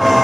you.